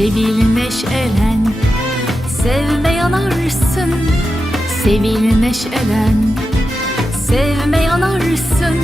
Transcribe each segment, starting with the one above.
Sevil neşelen Sevme yanarsın. Sevil neşelen Sevme yanarsın.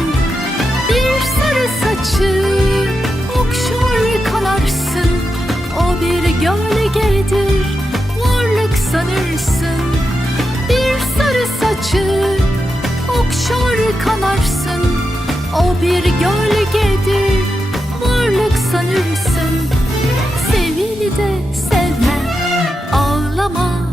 Bir sarı saçı Okşar kanarsın. O bir gölgedir Varlık sanırsın. Bir sarı saçı Okşar kanarsın. O bir gölgedir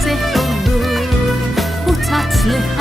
lezzet olur bu tatlı